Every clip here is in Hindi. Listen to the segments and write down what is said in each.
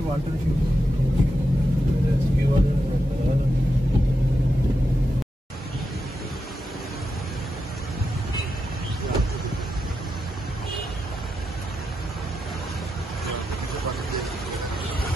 वाटर से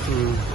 फिर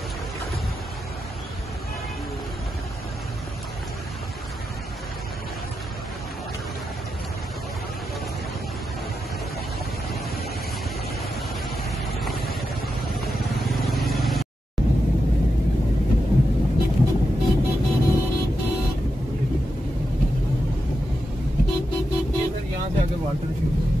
यहाँ से आगे वाटर शूट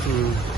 हम्म।